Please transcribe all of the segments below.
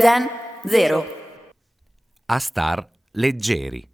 Zen Zero. A star leggeri.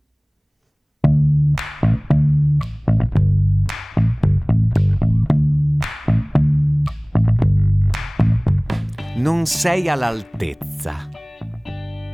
Non sei all'altezza.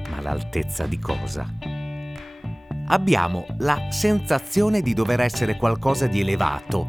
Ma all'altezza di cosa? Abbiamo la sensazione di dover essere qualcosa di elevato,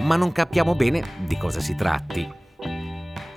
ma non capiamo bene di cosa si tratti.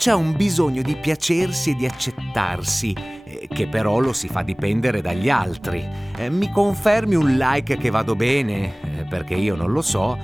C'è un bisogno di piacersi e di accettarsi, eh, che però lo si fa dipendere dagli altri. Eh, mi confermi un like che vado bene? Eh, perché io non lo so.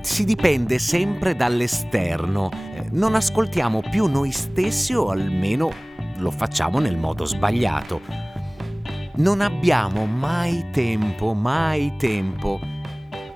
Si dipende sempre dall'esterno. Non ascoltiamo più noi stessi o almeno lo facciamo nel modo sbagliato. Non abbiamo mai tempo, mai tempo.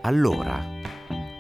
Allora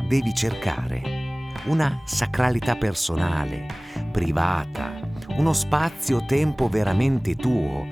devi cercare una sacralità personale, privata, uno spazio-tempo veramente tuo.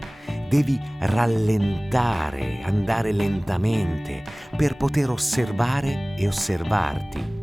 Devi rallentare, andare lentamente per poter osservare e osservarti.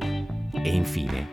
E infine,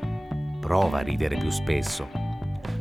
prova a ridere più spesso.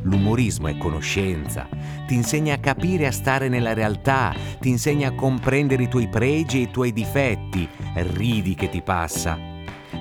L'umorismo è conoscenza, ti insegna a capire e a stare nella realtà, ti insegna a comprendere i tuoi pregi e i tuoi difetti. Ridi che ti passa,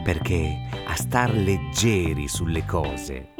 perché star leggeri sulle cose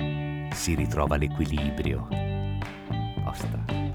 si ritrova l'equilibrio. Oh,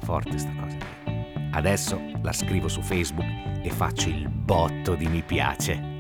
forte sta cosa. Adesso la scrivo su Facebook e faccio il botto di mi piace.